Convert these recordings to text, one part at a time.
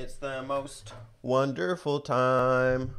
It's the most wonderful time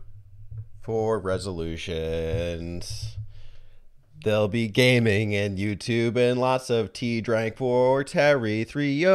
for resolutions. There'll be gaming and YouTube and lots of tea drank for Terry 30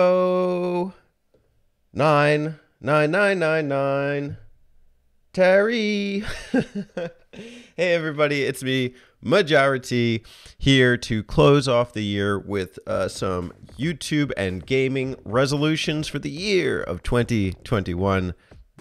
Terry. hey everybody, it's me, Majora T, here to close off the year with uh, some YouTube and gaming resolutions for the year of 2021.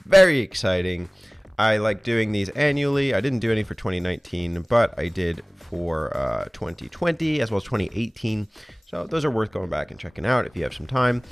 Very exciting. I like doing these annually. I didn't do any for 2019, but I did for uh, 2020 as well as 2018. So those are worth going back and checking out if you have some time.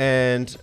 And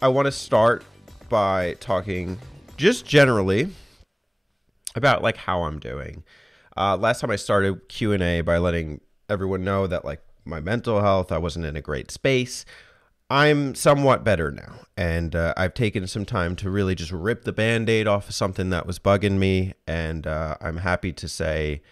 I want to start by talking just generally about like how I'm doing. Uh, last time I started Q and A by letting everyone know that like my mental health, I wasn't in a great space. I'm somewhat better now, and uh, I've taken some time to really just rip the band aid off of something that was bugging me, and uh, I'm happy to say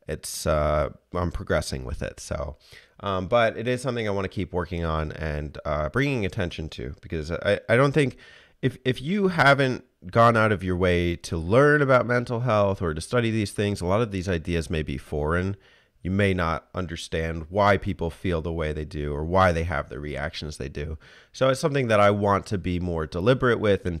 it's uh, I'm progressing with it. So, um, but it is something I want to keep working on and uh, bringing attention to because I, I don't think if if you haven't gone out of your way to learn about mental health or to study these things, a lot of these ideas may be foreign you may not understand why people feel the way they do or why they have the reactions they do. So it's something that I want to be more deliberate with and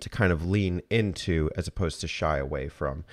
to kind of lean into as opposed to shy away from.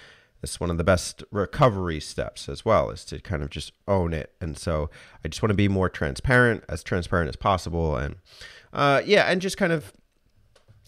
It's one of the best recovery steps as well is to kind of just own it. And so I just want to be more transparent, as transparent as possible. And uh, yeah, and just kind of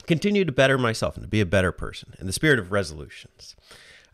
continue to better myself and to be a better person in the spirit of resolutions.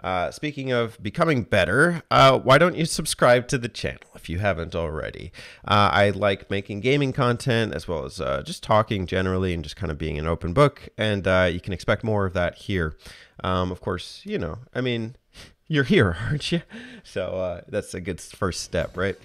Uh, speaking of becoming better, uh, why don't you subscribe to the channel if you haven't already? Uh, I like making gaming content as well as uh, just talking generally and just kind of being an open book, and uh, you can expect more of that here. Um, of course, you know, I mean, you're here, aren't you? So uh, that's a good first step, right?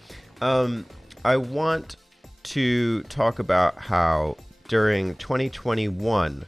Um, I want to talk about how during 2021,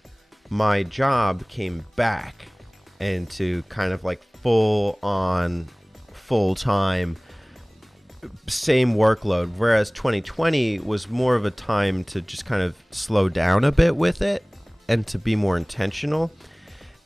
my job came back into kind of like full on full time same workload. Whereas 2020 was more of a time to just kind of slow down a bit with it and to be more intentional.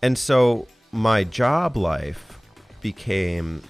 And so my job life became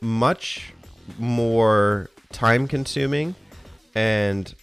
much more time consuming and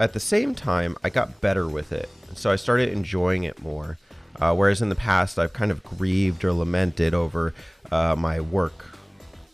at the same time I got better with it so I started enjoying it more uh, whereas in the past, I've kind of grieved or lamented over uh, my work.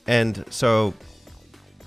And so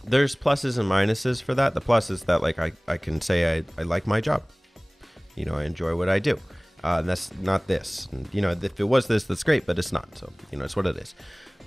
there's pluses and minuses for that. The plus is that like I, I can say I, I like my job. You know, I enjoy what I do. Uh, and that's not this. And, you know, if it was this, that's great, but it's not. So, you know, it's what it is.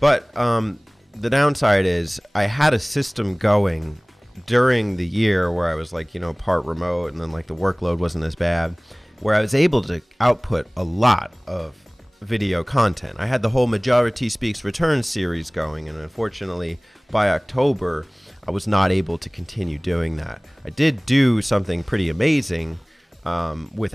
But um, the downside is I had a system going during the year where I was like, you know, part remote and then like the workload wasn't as bad where I was able to output a lot of video content. I had the whole Majora T Speaks Return series going, and unfortunately, by October, I was not able to continue doing that. I did do something pretty amazing um, with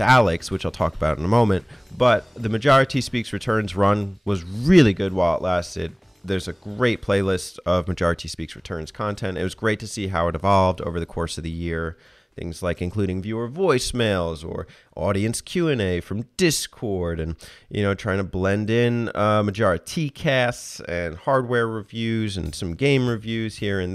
Alex, which I'll talk about in a moment, but the Majora T Speaks Returns run was really good while it lasted. There's a great playlist of Majora T Speaks Returns content. It was great to see how it evolved over the course of the year things like including viewer voicemails or audience q&a from discord and you know trying to blend in uh, majority casts and hardware reviews and some game reviews here and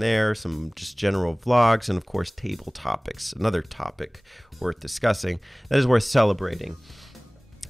there some just general vlogs and of course table topics another topic worth discussing that is worth celebrating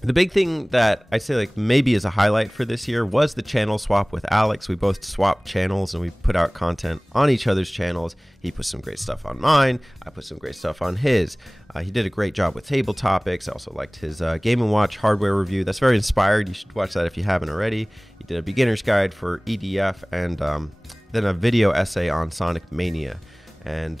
the big thing that I'd say like maybe is a highlight for this year was the channel swap with Alex. We both swapped channels and we put out content on each other's channels. He put some great stuff on mine. I put some great stuff on his. Uh, he did a great job with table topics. I also liked his uh, Game and Watch hardware review. That's very inspired. You should watch that if you haven't already. He did a beginner's guide for EDF and um, then a video essay on Sonic Mania and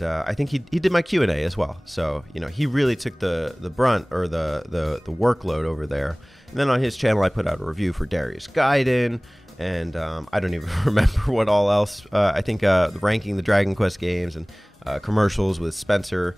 uh, I think he, he did my Q and A as well. So you know he really took the the brunt or the the the workload over there. And then on his channel, I put out a review for Darius Gaiden, and um, I don't even remember what all else. Uh, I think uh, ranking the Dragon Quest games and uh, commercials with Spencer,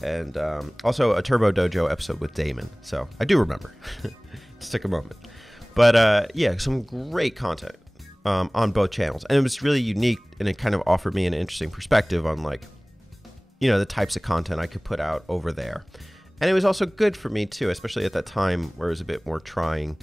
and um, also a Turbo Dojo episode with Damon. So I do remember. Just took a moment, but uh, yeah, some great content um, on both channels, and it was really unique, and it kind of offered me an interesting perspective on like, you know, the types of content I could put out over there. and it was also good for me too, especially at that time where it was a bit more trying.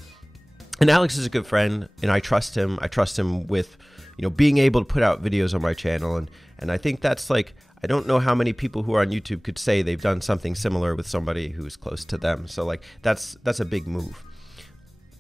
And Alex is a good friend, and I trust him. I trust him with, you know, being able to put out videos on my channel, and and I think that's like I don't know how many people who are on YouTube could say they've done something similar with somebody who's close to them. So like that's that's a big move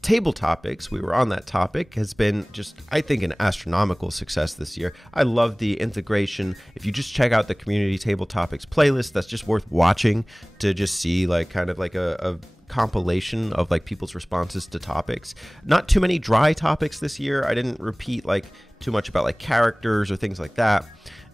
table topics we were on that topic has been just i think an astronomical success this year. I love the integration. If you just check out the community table topics playlist that's just worth watching to just see like kind of like a, a compilation of like people's responses to topics. Not too many dry topics this year. I didn't repeat like too much about like characters or things like that.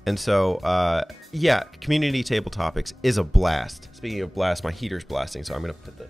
And so uh yeah community table topics is a blast. Speaking of blast my heater's blasting so i'm gonna put the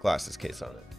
glasses case on it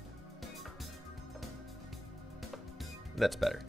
that's better.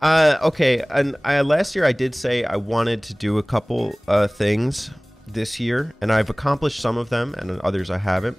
Uh, okay, and I, last year I did say I wanted to do a couple uh, things this year, and I've accomplished some of them, and others I haven't.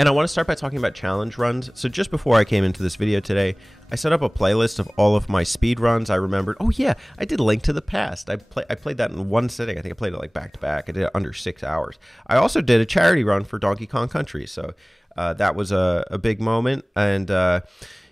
And I want to start by talking about challenge runs. So just before I came into this video today, I set up a playlist of all of my speed runs. I remembered, oh yeah, I did Link to the Past. I play, I played that in one sitting. I think I played it like back to back. I did it under six hours. I also did a charity run for Donkey Kong Country, so uh, that was a, a big moment. And uh,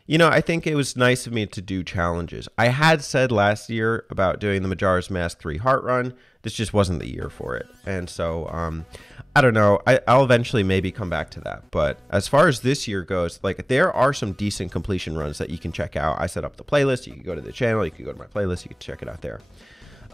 you know, I think it was nice of me to do challenges. I had said last year about doing the Majora's Mask 3 Heart Run. This just wasn't the year for it. And so, um, I don't know. I, will eventually maybe come back to that. But as far as this year goes, like there are some decent completion runs that you can check out. I set up the playlist. You can go to the channel. You can go to my playlist. You can check it out there.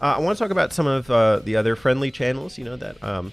Uh, I want to talk about some of uh, the other friendly channels, you know, that um,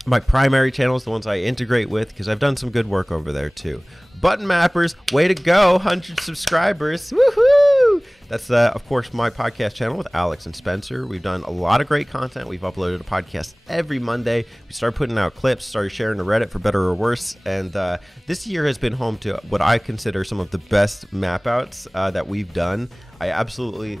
my primary channels, the ones I integrate with, because I've done some good work over there too. Button Mappers, way to go, 100 subscribers, woohoo! That's, uh, of course, my podcast channel with Alex and Spencer. We've done a lot of great content. We've uploaded a podcast every Monday. We started putting out clips, started sharing to Reddit for better or worse. And uh, this year has been home to what I consider some of the best map outs uh, that we've done. I absolutely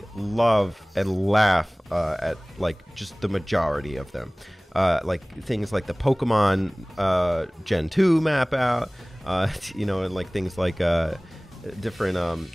love and laugh uh, at like just the majority of them uh, like things like the Pokemon uh, Gen 2 map out, uh, you know, and like things like uh, different. Um,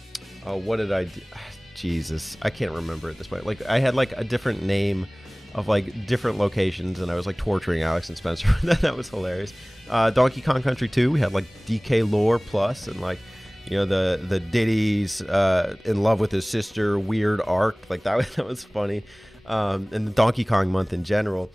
oh, what did I do? Jesus, I can't remember at this point. Like I had like a different name of like different locations, and I was like torturing Alex and Spencer. that was hilarious. Uh, Donkey Kong Country 2, we had like DK Lore Plus, and like you know the the Diddy's uh, in love with his sister weird arc. Like that that was funny, um, and the Donkey Kong month in general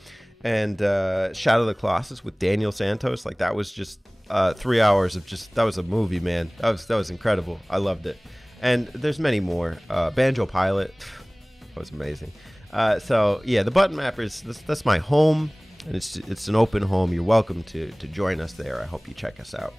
and uh, Shadow of the Colossus with Daniel Santos. Like that was just uh, three hours of just that was a movie, man. That was that was incredible. I loved it. And there's many more. Uh, Banjo Pilot that was amazing. Uh, so yeah, the button mappers. That's, that's my home, and it's it's an open home. You're welcome to to join us there. I hope you check us out.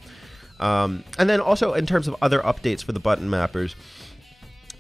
Um, and then also in terms of other updates for the button mappers,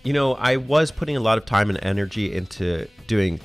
you know, I was putting a lot of time and energy into doing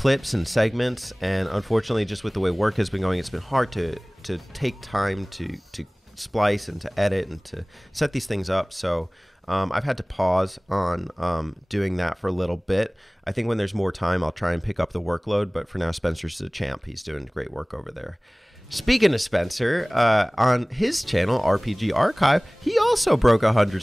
clips and segments and unfortunately just with the way work has been going it's been hard to to take time to to splice and to edit and to set these things up so um, I've had to pause on um, doing that for a little bit. I think when there's more time, I'll try and pick up the workload. But for now, Spencer's a champ. He's doing great work over there. Speaking of Spencer, uh, on his channel, RPG Archive, he also broke 100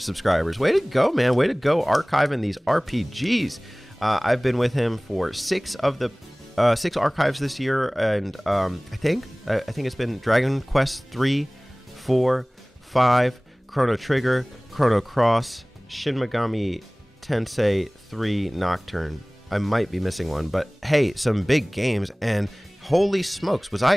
subscribers. Way to go, man. Way to go archiving these RPGs. Uh, I've been with him for six of the uh, six archives this year, and um, I think I, I, think it's been Dragon Quest three, four, five, Chrono Trigger, Chrono Cross, Shin Megami Tensei three, Nocturne. I might be missing one, but hey, some big games, and holy smokes, was I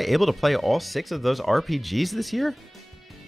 able to play all six of those RPGs this year?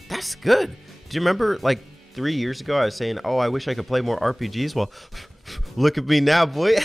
That's good. Do you remember like three years ago I was saying, oh, I wish I could play more RPGs? Well, Look at me now, boy.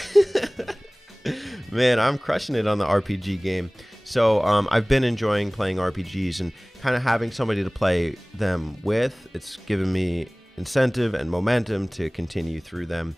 Man, I'm crushing it on the RPG game. So um, I've been enjoying playing RPGs and kind of having somebody to play them with. It's given me incentive and momentum to continue through them.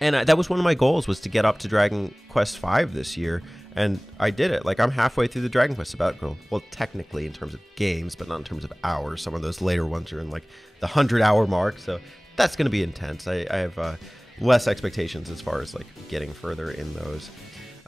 And I, that was one of my goals was to get up to Dragon Quest V this year, and I did it. Like I'm halfway through the Dragon Quest about well, technically in terms of games, but not in terms of hours. Some of those later ones are in like the hundred hour mark, so that's going to be intense. I, I have. Uh, less expectations as far as like getting further in those.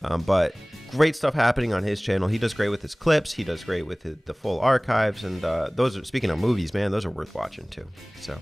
Um, but great stuff happening on his channel. He does great with his clips. He does great with the full archives, and uh, those are speaking of movies, man. Those are worth watching too. So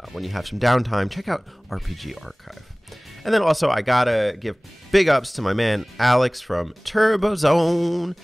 uh, when you have some downtime, check out RPG Archive. And then also, I gotta give big ups to my man Alex from Turbo Zone.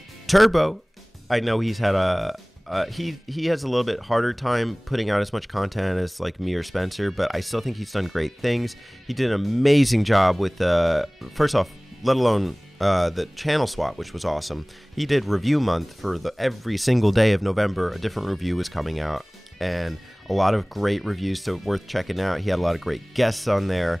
Turbo, I know he's had a uh, he he has a little bit harder time putting out as much content as like me or Spencer, but I still think he's done great things. He did an amazing job with uh, first off, let alone uh, the channel swap, which was awesome. He did review month for the every single day of November. A different review was coming out, and a lot of great reviews, so worth checking out. He had a lot of great guests on there,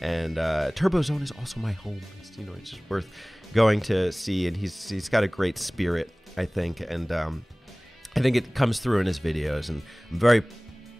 and uh, Turbo Zone is also my home. It's, you know, it's just worth going to see, and he's he's got a great spirit, I think, and um, I think it comes through in his videos, and I'm very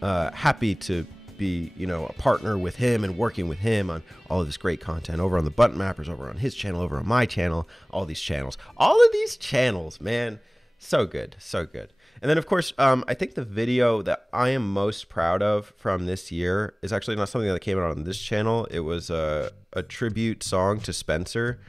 uh, happy to be, you know, a partner with him and working with him on all of this great content over on the Button Mappers, over on his channel, over on my channel, all these channels, all of these channels, man, so good, so good. And then, of course, um, I think the video that I am most proud of from this year is actually not something that came out on this channel. It was a, a tribute song to Spencer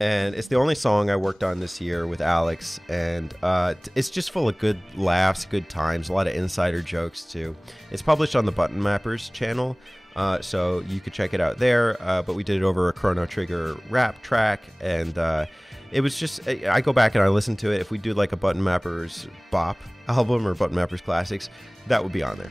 and it's the only song I worked on this year with Alex, and uh, it's just full of good laughs, good times, a lot of insider jokes too. It's published on the Button Mappers channel, uh, so you could check it out there. Uh, but we did it over a Chrono Trigger rap track, and uh, it was just I go back and I listen to it. If we do like a Button Mappers Bop album or Button Mappers Classics, that would be on there.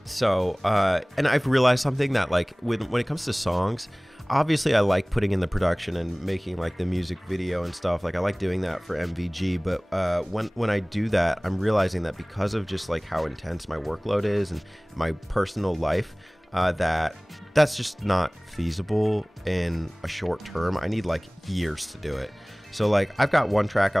So, uh, and I've realized something that like when when it comes to songs obviously I like putting in the production and making like the music video and stuff. Like I like doing that for MVG, but uh, when when I do that, I'm realizing that because of just like how intense my workload is and my personal life, uh, that that's just not feasible in a short term. I need like years to do it. So like I've got one track I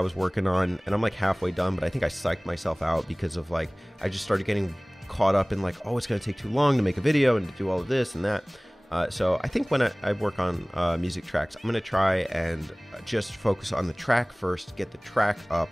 was working on and I'm like halfway done, but I think I psyched myself out because of like I just started getting caught up in like oh it's gonna take too long to make a video and to do all of this and that. Uh, so I think when I, I work on uh, music tracks, I'm going to try and just focus on the track first, get the track up,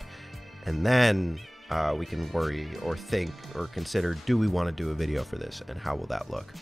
and then uh, we can worry or think or consider do we want to do a video for this and how will that look?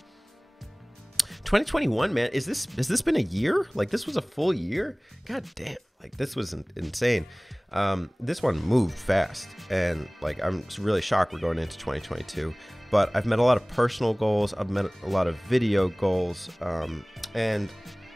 2021, man, is this has this been a year? Like this was a full year? God damn! Like this was insane. Um, this one moved fast, and like I'm really shocked we're going into 2022 but I've met a lot of personal goals. I've met a lot of video goals, um, and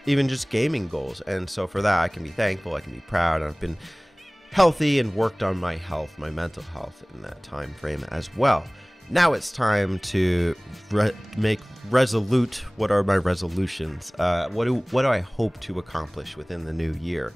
even just gaming goals. And so for that, I can be thankful. I can be proud. I've been healthy and worked on my health, my mental health in that time frame as well. Now it's time to re- make resolute. What are my resolutions? Uh, what do what do I hope to accomplish within the new year?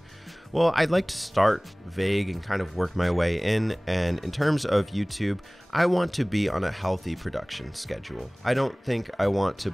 Well, I'd like to start vague and kind of work my way in. And in terms of YouTube, I want to be on a healthy production schedule. I don't think I want to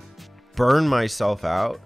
burn myself out,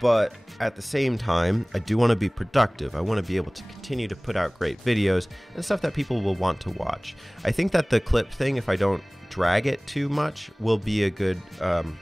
but at the same time, I do want to be productive. I want to be able to continue to put out great videos and stuff that people will want to watch. I think that the clip thing, if I don't drag it too much, will be a good um,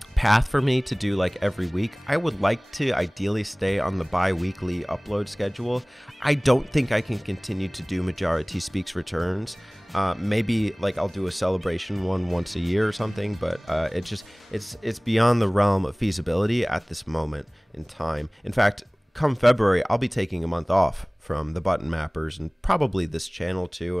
path for me to do like every week. I would like to ideally stay on the bi weekly upload schedule. I don't think I can continue to do Majora T Speaks Returns. Uh, maybe like I'll do a celebration one once a year or something, but uh, it just it's it's beyond the realm of feasibility at this moment in time. In fact, come February, I'll be taking a month off from the button mappers and probably this channel too,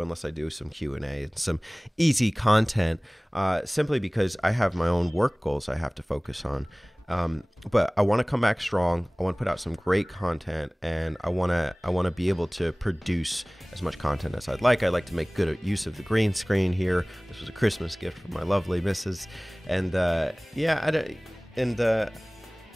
unless I do some Q and some easy content. Uh, simply because I have my own work goals I have to focus on. Um, but I want to come back strong. I want to put out some great content, and I want to I want to be able to produce as much content as I'd like. I'd like to make good use of the green screen here. This was a Christmas gift from my lovely missus, and uh, yeah, I, and uh,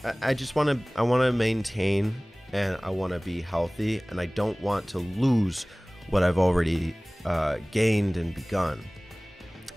I, I just want to I want to maintain and I want to be healthy, and I don't want to lose what I've already uh, gained and begun.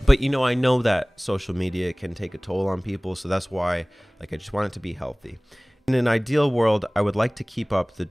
But you know, I know that social media can take a toll on people, so that's why, like, I just want it to be healthy. In an ideal world, I would like to keep up the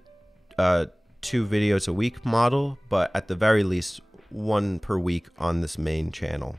uh, two videos a week model, but at the very least, one per week on this main channel.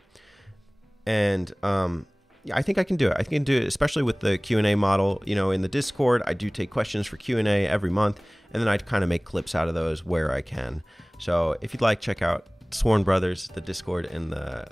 And um, I think I can do it. I can do it, especially with the Q and A model. You know, in the Discord, I do take questions for Q and A every month, and then I kind of make clips out of those where I can. So if you'd like, check out Sworn Brothers, the Discord in the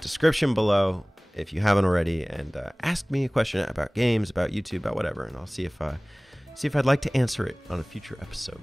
description below if you haven't already, and uh, ask me a question about games, about YouTube, about whatever, and I'll see if I see if I'd like to answer it on a future episode.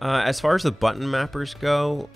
Uh, as far as the button mappers go,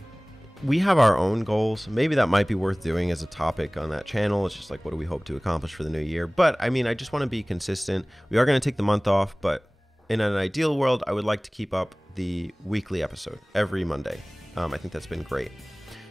we have our own goals. Maybe that might be worth doing as a topic on that channel. It's just like, what do we hope to accomplish for the new year? But I mean, I just want to be consistent. We are going to take the month off, but in an ideal world, I would like to keep up the weekly episode every Monday. Um, I think that's been great.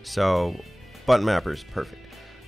So, button mappers, perfect.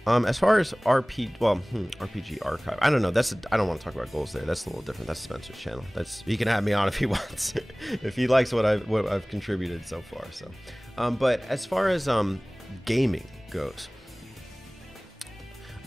Um, as far as RP, well, hmm, RPG archive, I don't know. That's I don't want to talk about goals there. That's a little different. That's Spencer's channel. That's he can have me on if he wants, if he likes what I've what I've contributed so far. So, um, but as far as um, gaming goes,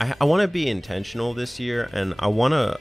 I, I want to be intentional this year, and I want to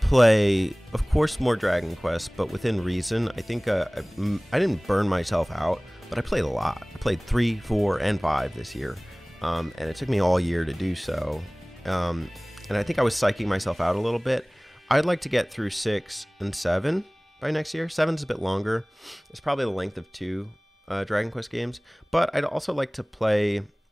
play, of course, more Dragon Quest, but within reason. I think uh, I, I didn't burn myself out, but I played a lot. I played three, four, and five this year, um, and it took me all year to do so. Um, and I think I was psyching myself out a little bit. I'd like to get through six and seven by next year. Seven's a bit longer. It's probably the length of two uh, Dragon Quest games, but I'd also like to play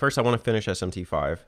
first I want to finish SMT5.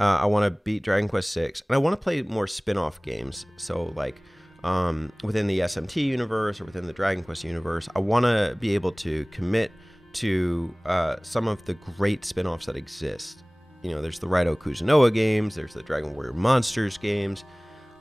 Uh, I want to beat Dragon Quest 6 and I want to play more spin-off games. So like um, within the SMT universe or within the Dragon Quest universe, I want to be able to commit to uh, some of the great spin-offs that exist. You know, there's the Raidou Kuzunoha games, there's the Dragon Warrior Monsters games,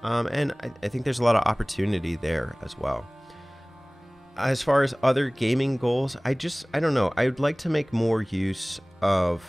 um, and I, I think there's a lot of opportunity there as well as far as other gaming goals, I just I don't know. I would like to make more use of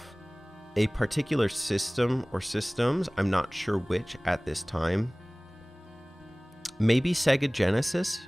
a particular system or systems, I'm not sure which at this time. Maybe Sega Genesis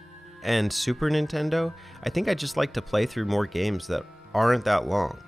and Super Nintendo. I think I just like to play through more games that aren't that long,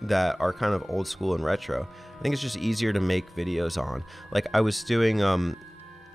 that are kind of old school and retro. I think it's just easier to make videos on. Like I was doing um,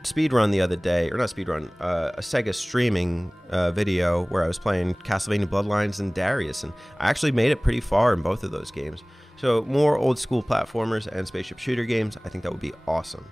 speedrun the other day, or not speedrun, uh, a Sega streaming uh, video where I was playing Castlevania Bloodlines and Darius, and I actually made it pretty far in both of those games. So more old school platformers and spaceship shooter games, I think that would be awesome.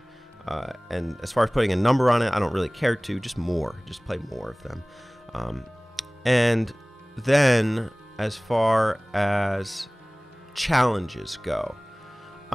Uh, and as far as putting a number on it, I don't really care to. Just more, just play more of them. Um, and then as far as challenges go,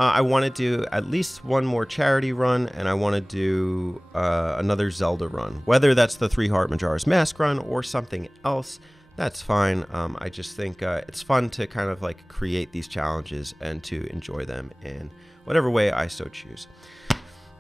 uh, I want to do at least one more charity run, and I want to do uh, another Zelda run. Whether that's the Three Heart Majora's Mask run or something else, that's fine. Um, I just think uh, it's fun to kind of like create these challenges and to enjoy them in whatever way I so choose.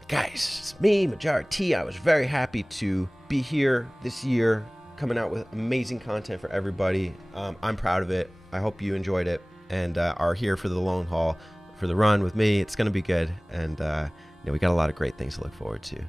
Guys, it's me, Majora T. I was very happy to be here this year, coming out with amazing content for everybody. Um, I'm proud of it. I hope you enjoyed it and uh, are here for the long haul, for the run with me. It's going to be good. And, uh, you know, we got a lot of great things to look forward to.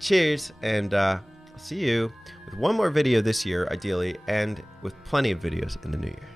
Cheers, and uh, I'll see you with one more video this year, ideally, and with plenty of videos in the new year.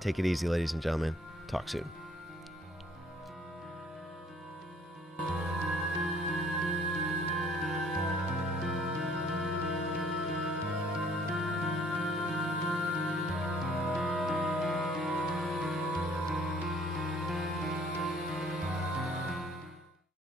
Take it easy, ladies and gentlemen. Talk soon.